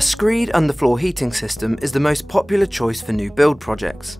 A screed underfloor heating system is the most popular choice for new build projects.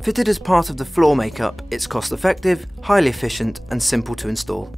Fitted as part of the floor makeup, it's cost effective, highly efficient and simple to install.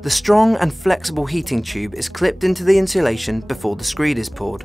The strong and flexible heating tube is clipped into the insulation before the screed is poured,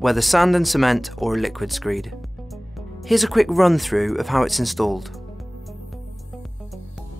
whether sand and cement or a liquid screed. Here's a quick run through of how it's installed.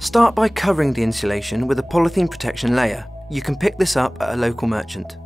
Start by covering the insulation with a polythene protection layer. You can pick this up at a local merchant.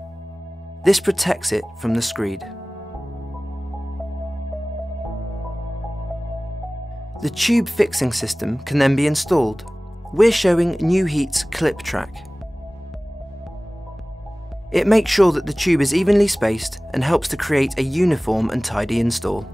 This protects it from the screed. The tube fixing system can then be installed. We're showing Nu-Heat's Clip Track. It makes sure that the tube is evenly spaced and helps to create a uniform and tidy install.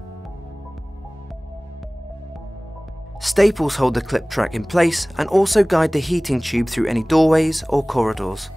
Staples hold the clip track in place and also guide the heating tube through any doorways or corridors.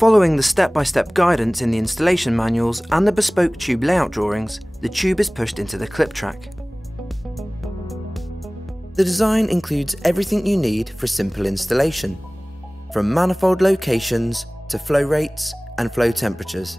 Following the step-by-step -step guidance in the installation manuals and the bespoke tube layout drawings, the tube is pushed into the clip track. The design includes everything you need for simple installation, from manifold locations to flow rates and flow temperatures.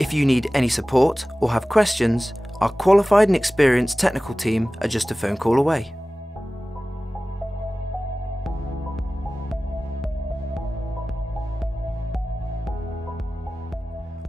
If you need any support or have questions, our qualified and experienced technical team are just a phone call away.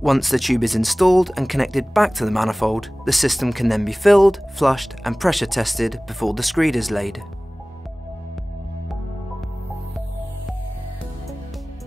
Once the tube is installed and connected back to the manifold, the system can then be filled, flushed and pressure tested before the screed is laid.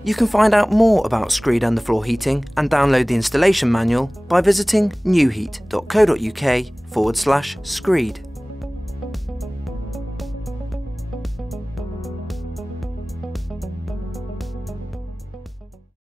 You can find out more about screed underfloor heating and download the installation manual by visiting nuheat.co.uk forward slash screed.